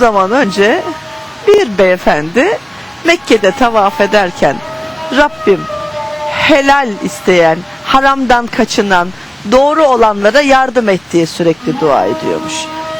zaman önce bir beyefendi Mekke'de tavaf ederken Rabbim helal isteyen, haramdan kaçınan, doğru olanlara yardım et diye sürekli dua ediyormuş.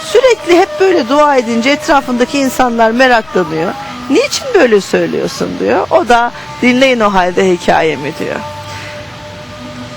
Sürekli hep böyle dua edince etrafındaki insanlar meraklanıyor. Niçin böyle söylüyorsun diyor. O da dinleyin o halde hikayemi diyor.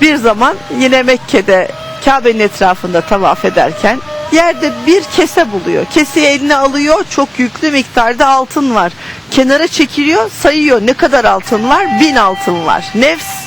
Bir zaman yine Mekke'de Kabe'nin etrafında tavaf ederken yerde bir kese buluyor. Keseyi eline alıyor. Çok yüklü miktarda altın var. Kenara çekiliyor, sayıyor. Ne kadar altın var? Bin altın var. Nefs.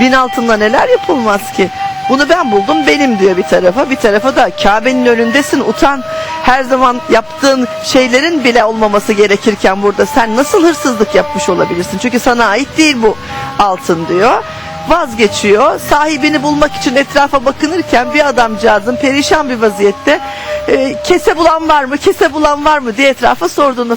Bin altınla neler yapılmaz ki? Bunu ben buldum benim diyor bir tarafa. Bir tarafa da Kabe'nin önündesin utan. Her zaman yaptığın şeylerin bile olmaması gerekirken burada sen nasıl hırsızlık yapmış olabilirsin? Çünkü sana ait değil bu altın diyor vazgeçiyor. Sahibini bulmak için etrafa bakınırken bir adamcağızın perişan bir vaziyette e, kese bulan var mı, kese bulan var mı diye etrafa sorduğunu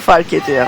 fark ediyor.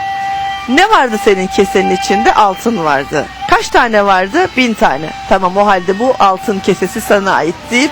Ne vardı senin kesenin içinde? Altın vardı. Kaç tane vardı? Bin tane. Tamam o halde bu altın kesesi sana ait deyip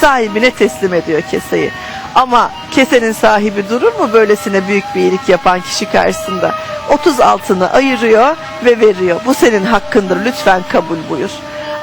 sahibine teslim ediyor keseyi. Ama kesenin sahibi durur mu böylesine büyük bir iyilik yapan kişi karşısında? 30 altını ayırıyor ve veriyor. Bu senin hakkındır lütfen kabul buyur.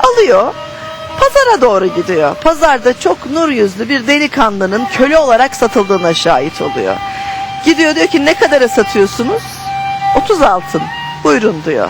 Alıyor pazara doğru gidiyor. Pazarda çok nur yüzlü bir delikanlının köle olarak satıldığına şahit oluyor. Gidiyor diyor ki ne kadara satıyorsunuz? 30 altın buyurun diyor.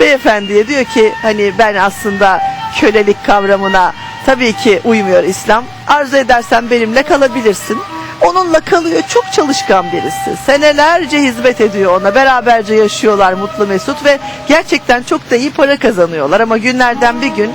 Beyefendiye diyor ki hani ben aslında kölelik kavramına tabii ki uymuyor İslam. Arzu edersen benimle kalabilirsin. Onunla kalıyor çok çalışkan birisi. Senelerce hizmet ediyor ona. Beraberce yaşıyorlar mutlu mesut ve gerçekten çok da iyi para kazanıyorlar. Ama günlerden bir gün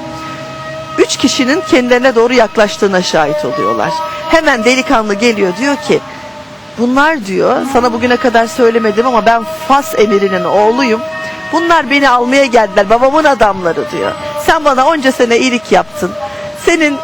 üç kişinin kendilerine doğru yaklaştığına şahit oluyorlar. Hemen delikanlı geliyor diyor ki bunlar diyor sana bugüne kadar söylemedim ama ben Fas emirinin oğluyum. Bunlar beni almaya geldiler babamın adamları diyor. Sen bana onca sene iyilik yaptın. Senin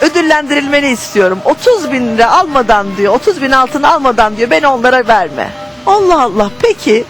ödüllendirilmeni istiyorum. 30 bin lira almadan diyor 30 bin altın almadan diyor beni onlara verme. Allah Allah peki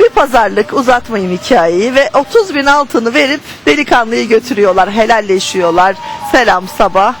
bir pazarlık uzatmayayım hikayeyi ve 30 bin altını verip delikanlıyı götürüyorlar helalleşiyorlar selam sabah.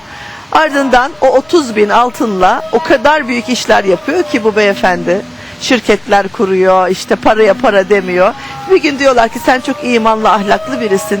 Ardından o 30 bin altınla o kadar büyük işler yapıyor ki bu beyefendi. Şirketler kuruyor işte paraya para demiyor. Bir gün diyorlar ki sen çok imanlı ahlaklı birisin.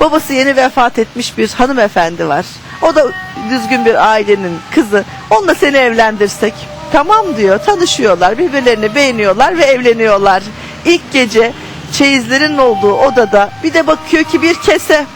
Babası yeni vefat etmiş bir hanımefendi var. O da düzgün bir ailenin kızı. Onunla seni evlendirsek. Tamam diyor. Tanışıyorlar. Birbirlerini beğeniyorlar ve evleniyorlar. İlk gece çeyizlerin olduğu odada bir de bakıyor ki bir kese.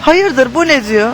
Hayırdır bu ne diyor.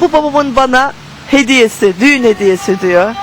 Bu babamın bana hediyesi, düğün hediyesi diyor.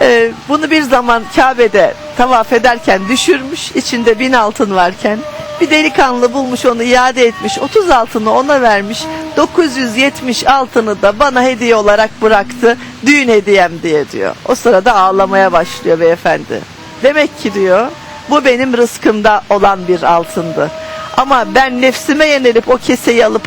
Ee, bunu bir zaman Kabe'de tavaf ederken düşürmüş. içinde bin altın varken bir delikanlı bulmuş onu iade etmiş. 30 altını ona vermiş. 970 altını da bana hediye olarak bıraktı. Düğün hediyem diye diyor. O sırada ağlamaya başlıyor beyefendi. Demek ki diyor bu benim rızkımda olan bir altındı. Ama ben nefsime yenilip o keseyi alıp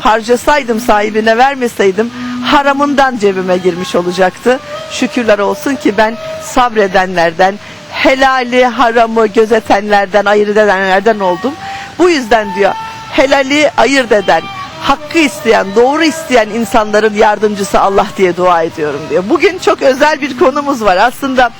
harcasaydım sahibine vermeseydim haramından cebime girmiş olacaktı. Şükürler olsun ki ben sabredenlerden, helali haramı gözetenlerden, ayırt edenlerden oldum. Bu yüzden diyor helali ayırt eden, hakkı isteyen, doğru isteyen insanların yardımcısı Allah diye dua ediyorum diyor. Bugün çok özel bir konumuz var. Aslında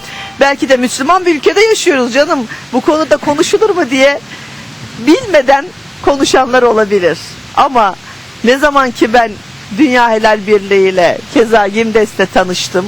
belki de Müslüman bir ülkede yaşıyoruz canım. Bu konuda konuşulur mu diye bilmeden konuşanlar olabilir. Ama ne zaman ki ben Dünya Helal Birliği ile keza Gimdes'te tanıştım.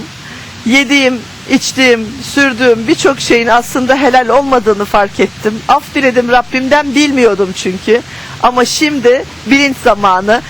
Yediğim, içtiğim, sürdüğüm birçok şeyin aslında helal olmadığını fark ettim. Af diledim Rabbimden bilmiyordum çünkü. Ama şimdi bilinç zamanı.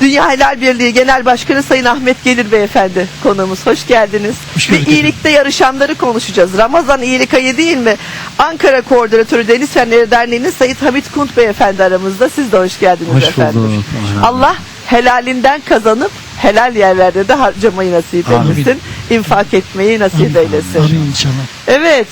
Dünya Helal Birliği Genel Başkanı Sayın Ahmet Gelir Beyefendi konuğumuz. Hoş geldiniz. Hoş Ve iyilikte yarışanları konuşacağız. Ramazan iyilik ayı değil mi? Ankara Koordinatörü Deniz Fenleri Derneği'nin Sayit Hamit Kunt Beyefendi aramızda. Siz de hoş geldiniz Hoş efendim. bulduk. Allah helalinden kazanıp helal yerlerde de harcamayı nasip eylesin. İnfak etmeyi nasip eylesin. Amin inşallah. Evet.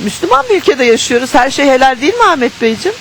Müslüman bir ülkede yaşıyoruz. Her şey helal değil mi Ahmet Beyciğim?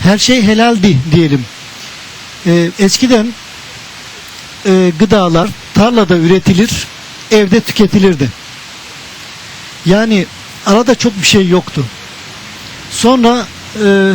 Her şey helaldi diyelim. Ee, eskiden e, gıdalar tarlada üretilir, evde tüketilirdi. Yani arada çok bir şey yoktu. Sonra e,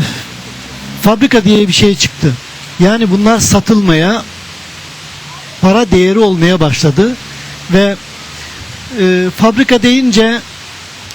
fabrika diye bir şey çıktı. Yani bunlar satılmaya, para değeri olmaya başladı ve e, fabrika deyince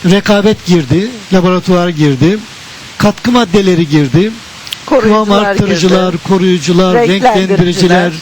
rekabet girdi, laboratuvar girdi, katkı maddeleri girdi, kıvam arttırıcılar, girdi. koruyucular, Renklendiriciler. renklendiriciler.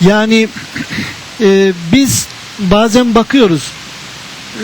Yani e, biz bazen bakıyoruz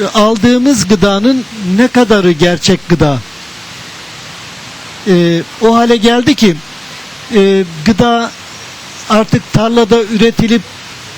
e, aldığımız gıdanın ne kadarı gerçek gıda. E, o hale geldi ki e, gıda artık tarlada üretilip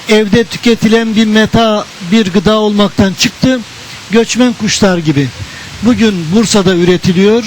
evde tüketilen bir meta bir gıda olmaktan çıktı. Göçmen kuşlar gibi. Bugün Bursa'da üretiliyor.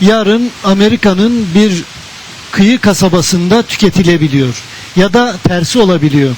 Yarın Amerika'nın bir kıyı kasabasında tüketilebiliyor. Ya da tersi olabiliyor.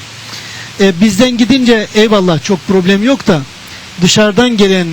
E, bizden gidince eyvallah çok problem yok da dışarıdan gelen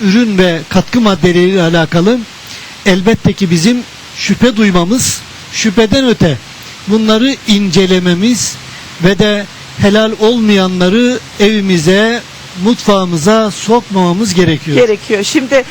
ürün ve katkı maddeleriyle alakalı elbette ki bizim şüphe duymamız, şüpheden öte bunları incelememiz ve de helal olmayanları evimize, mutfağımıza sokmamamız gerekiyor. gerekiyor. Şimdi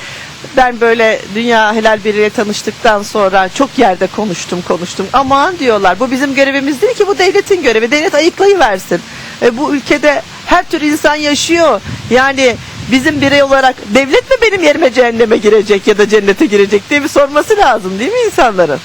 ben böyle dünya helal biriyle tanıştıktan sonra çok yerde konuştum konuştum. Aman diyorlar bu bizim görevimiz değil ki bu devletin görevi. Devlet ayıklayıversin. E, bu ülkede her tür insan yaşıyor. Yani bizim birey olarak devlet mi benim yerime cehenneme girecek ya da cennete girecek diye bir sorması lazım değil mi insanların?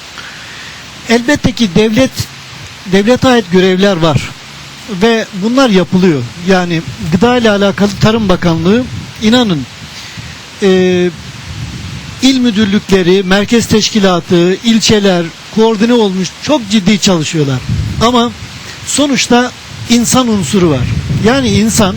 Elbette ki devlet devlete ait görevler var ve bunlar yapılıyor. Yani gıda ile alakalı Tarım Bakanlığı inanın e, il müdürlükleri, merkez teşkilatı, ilçeler koordine olmuş çok ciddi çalışıyorlar. Ama sonuçta insan unsuru var. Yani insan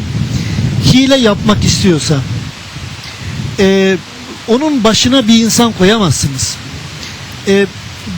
hile yapmak istiyorsa e, onun başına bir insan koyamazsınız. E,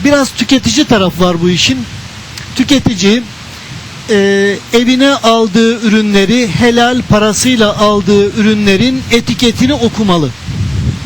biraz tüketici taraf var bu işin. Tüketici e, evine aldığı ürünleri helal parasıyla aldığı ürünlerin etiketini okumalı.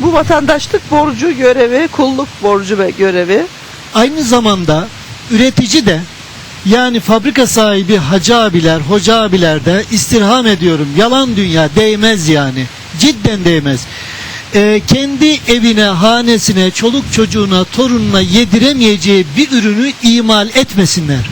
Bu vatandaşlık borcu görevi, kulluk borcu ve görevi. Aynı zamanda üretici de yani fabrika sahibi hacı abiler, hoca abiler de istirham ediyorum. Yalan dünya değmez yani. Cidden değmez. Ee, kendi evine, hanesine, çoluk çocuğuna, torununa yediremeyeceği bir ürünü imal etmesinler.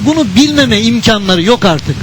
Bunu bilmeme imkanları yok artık.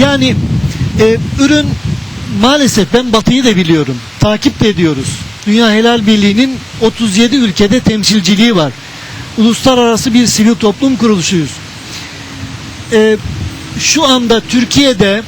Yani e, ürün maalesef ben batıyı da biliyorum. Takip de ediyoruz. Dünya Helal Birliği'nin 37 ülkede temsilciliği var. Uluslararası bir sivil toplum kuruluşuyuz. E, şu anda Türkiye'de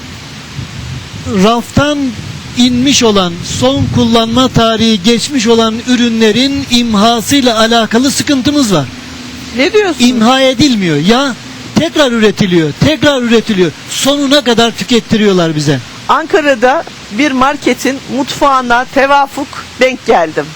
raftan inmiş olan son kullanma tarihi geçmiş olan ürünlerin imhasıyla alakalı sıkıntımız var. Ne diyorsun? İmha edilmiyor. Ya tekrar üretiliyor, tekrar üretiliyor. Sonuna kadar tükettiriyorlar bize. Ankara'da bir marketin mutfağına tevafuk denk geldim.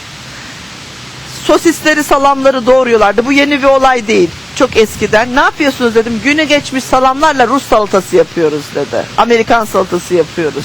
Sosisleri, salamları doğruyorlardı. Bu yeni bir olay değil. Çok eskiden. Ne yapıyorsunuz dedim. Günü geçmiş salamlarla Rus salatası yapıyoruz dedi. Amerikan salatası yapıyoruz.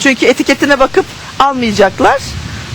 Çünkü etiketine bakıp almayacaklar.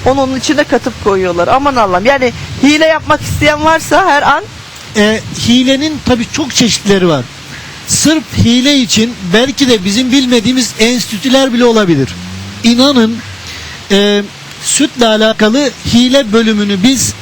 Onun içine katıp koyuyorlar. Aman Allah'ım. Yani hile yapmak isteyen varsa her an E, hilenin tabii çok çeşitleri var. Sırf hile için belki de bizim bilmediğimiz enstitüler bile olabilir. İnanın e, sütle alakalı hile bölümünü biz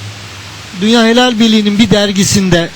Dünya Helal Birliği'nin bir dergisinde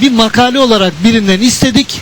bir makale olarak birinden istedik.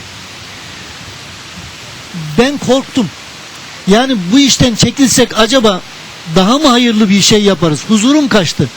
Ben korktum. Yani bu işten çekilsek acaba daha mı hayırlı bir şey yaparız? Huzurum kaçtı.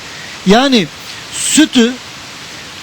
Yani sütü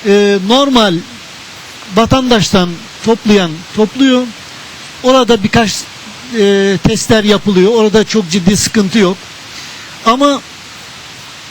e, normal vatandaştan toplayan topluyor. Orada birkaç e, testler yapılıyor. Orada çok ciddi sıkıntı yok. Ama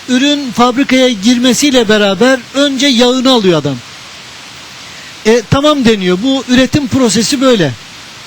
ürün fabrikaya girmesiyle beraber önce yağını alıyor adam. E, tamam deniyor. Bu üretim prosesi böyle.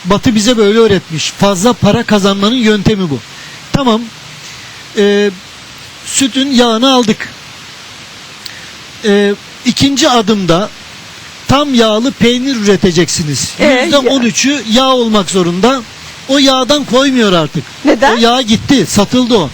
Batı bize böyle öğretmiş. Fazla para kazanmanın yöntemi bu. Tamam. E, sütün yağını aldık. E, ikinci adımda tam yağlı peynir üreteceksiniz. Ee, Yüzde on üçü yağ olmak zorunda. O yağdan koymuyor artık. Neden? O yağ gitti, satıldı o.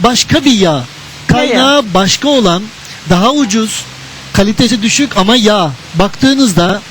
Başka bir yağ. Kaynağı başka olan, daha ucuz, kalitesi düşük ama yağ. Baktığınızda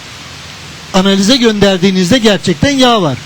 analize gönderdiğinizde gerçekten yağ var.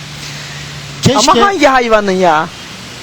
Keşke ama hangi hayvanın ya?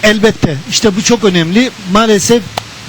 elbette işte bu çok önemli. Maalesef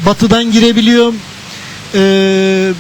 batıdan girebiliyor. Ee,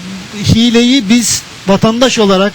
hileyi biz vatandaş olarak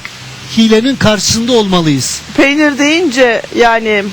hilenin karşısında olmalıyız. Peynir deyince yani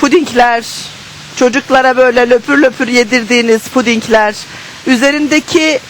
pudingler, çocuklara böyle löpür löpür yedirdiğiniz pudingler, üzerindeki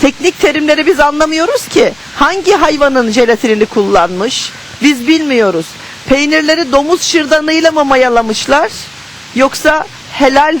teknik terimleri biz anlamıyoruz ki. Hangi hayvanın jelatinini kullanmış? Biz bilmiyoruz. Peynirleri domuz şırdanıyla mı mayalamışlar? Yoksa helal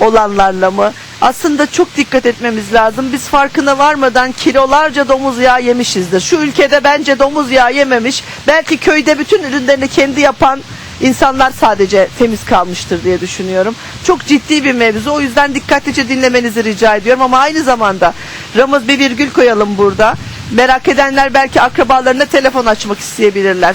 olanlarla mı? Aslında çok dikkat etmemiz lazım. Biz farkına varmadan kilolarca domuz yağı yemişizdir. Şu ülkede bence domuz yağı yememiş. Belki köyde bütün ürünlerini kendi yapan insanlar sadece temiz kalmıştır diye düşünüyorum. Çok ciddi bir mevzu. O yüzden dikkatlice dinlemenizi rica ediyorum ama aynı zamanda Ramaz bir virgül koyalım burada. Merak edenler belki akrabalarına telefon açmak isteyebilirler.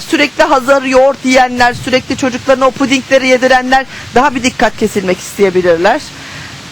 Sürekli hazır yoğurt yiyenler, sürekli çocuklarına o pudingleri yedirenler daha bir dikkat kesilmek isteyebilirler.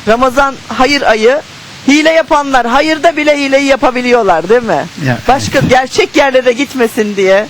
Ramazan hayır ayı. Hile yapanlar hayırda bile hileyi yapabiliyorlar değil mi? Ya, Başka gerçek yerlere gitmesin diye.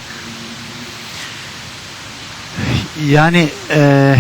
Yani e,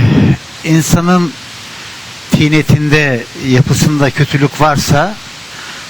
insanın tinetinde, yapısında kötülük varsa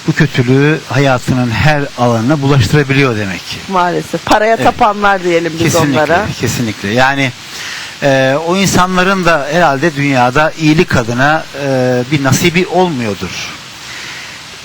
bu kötülüğü hayatının her alanına bulaştırabiliyor demek ki. Maalesef. Paraya Evet. tapanlar diyelim biz Kesinlikle, onlara. kesinlikle. Yani e, o insanların da herhalde dünyada iyilik adına e, bir nasibi olmuyordur.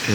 E,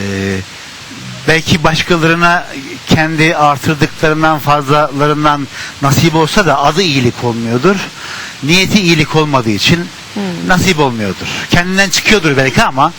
belki başkalarına kendi artırdıklarından fazlalarından nasip olsa da adı iyilik olmuyordur. Niyeti iyilik olmadığı için nasip olmuyordur. Kendinden çıkıyordur belki ama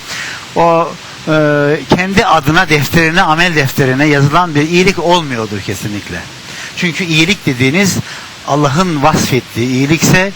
o e, kendi adına defterine, amel defterine yazılan bir iyilik olmuyordur kesinlikle. Çünkü iyilik dediğiniz Allah'ın vasfettiği iyilikse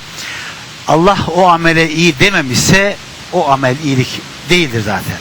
Allah o amele iyi dememişse o amel iyilik değildir zaten.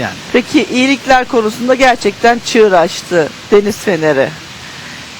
Yani Peki iyilikler konusunda gerçekten çığır açtı Deniz Feneri.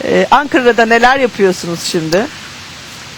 Ee, Ankara'da neler yapıyorsunuz şimdi?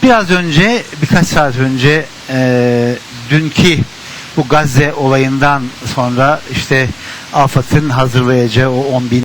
Biraz önce, birkaç saat önce e, dünkü bu Gazze olayından sonra işte AFAD'ın hazırlayacağı o 10 bin